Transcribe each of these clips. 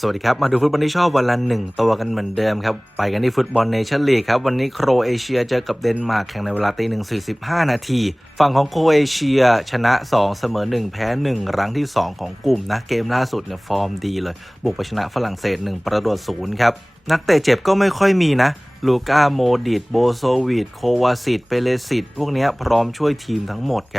สวัสดีครับ มาดูฟุตบอลที่ชอบวันละหนึ่งตัวกันเหมือนเดิมครับ ไปกันที่ฟุตบอลเนชั่นลีกครับ วันนี้โครเอเชียเจอกับเดนมาร์กแข่งในเวลาตีหนึ่งสี่สิบห้านาที ฝั่งของโครเอเชียชนะ 2 เสมอ 1 แพ้ 1 รั้งที่ 2 ของกลุ่มนะ เกมล่าสุดเนี่ยฟอร์มดีเลย บุกไปชนะฝรั่งเศส 1 ประตูศูนย์ครับ นักเตะเจ็บก็ไม่ค่อยมีนะลูก้าโมดิตโบโซวิดโควาซิตเปเลซิตพวกนี้พร้อมช่วยทีมทั้งหมดค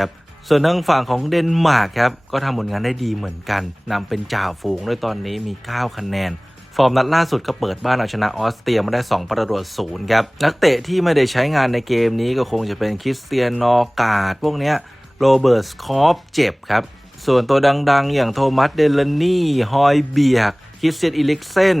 รับ ส่วนทางฝั่งของเดนมาร์กครับก็ทำผลงานได้ดีเหมือนกันนำเป็นจ่าฝูงด้วยตอนนี้มี 9 คะแนน ฟอร์มนัดล่าสุดก็เปิดบ้านเอาชนะออสเตรียมาได้ 2 ประตูศูนย์ครับ นักเตะที่ไม่ได้ใช้งานในเกมนี้ก็คงจะเป็นคริสเตียนนอร์กาดพวกเนี้ยโรเบิร์ตสคอฟเจ็บครับ ส่วนตัวดังๆ อย่างโทมัสเดลนี่ฮอยเบียกคริสเตียนอิลิกเซน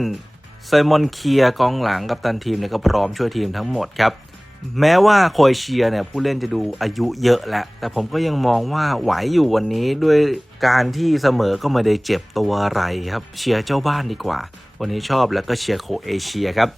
ไซมอนเคียกองหลังกับตันทีมเนี่ยก็พร้อมช่วยทีมทั้งหมดครับ แม้ว่าโคยเอเชียเนี่ยผู้เล่นจะดูอายุเยอะแล้ว แต่ผมก็ยังมองว่าไหวอยู่วันนี้ด้วยการที่เสมอก็ไม่ได้เจ็บตัวอะไรครับเชียร์เจ้าบ้านดีกว่า วันนี้ชอบแล้วก็เชียร์โคเอเชียครับ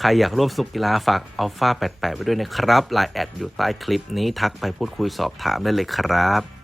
ใครอยากร่วมสนุกกีฬาฝากอัลฟา88ไว้ด้วยนะครับไลน์แอดอยู่ใต้คลิปนี้ทักไปพูดคุยสอบถามได้เลยครับ